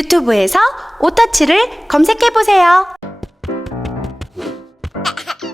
유튜브에서 오터치를 검색해보세요.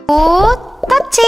오터치!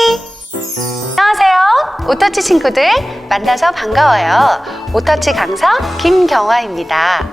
안녕하세요. 오터치 친구들 만나서 반가워요. 오터치 강사 김경화입니다.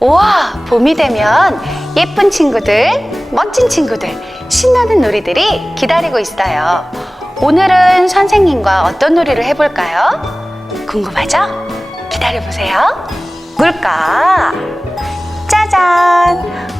우와, 봄이 되면 예쁜 친구들, 멋진 친구들, 신나는 놀이들이 기다리고 있어요. 오늘은 선생님과 어떤 놀이를 해볼까요? 궁금하죠? 기다려보세요. 뭘까?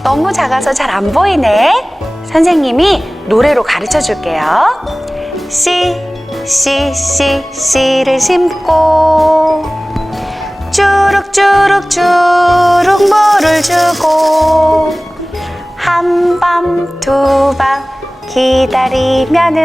너무 작아서 잘 안 보이네. 선생님이 노래로 가르쳐 줄게요. 씨, 씨, 씨, 씨를 심고 주룩 주룩 주룩 물을 주고 한 밤 두 밤 기다리면은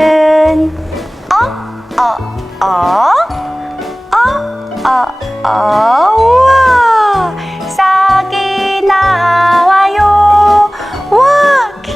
어? 어? 어? 어? 어? 어?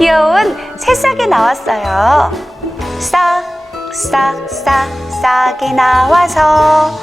귀여운 새싹이 나왔어요. 싹 싹 싹 싹이 나와서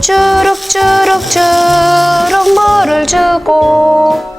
주룩주룩 주룩 물을 주고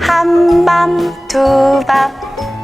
한밤 두밤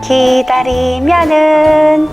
기다리면은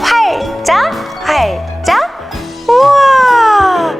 활짝 활짝 우와!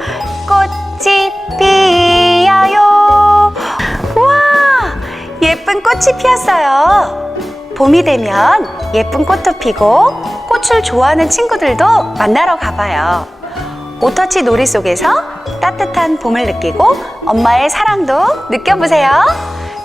꽃이 피어요. 우와! 예쁜 꽃이 피었어요 봄이 되면 예쁜 꽃도 피고 꽃을 좋아하는 친구들도 만나러 가봐요. 오터치 놀이 속에서 따뜻한 봄을 느끼고 엄마의 사랑도 느껴보세요.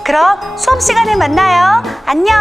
그럼 수업 시간에 만나요. 안녕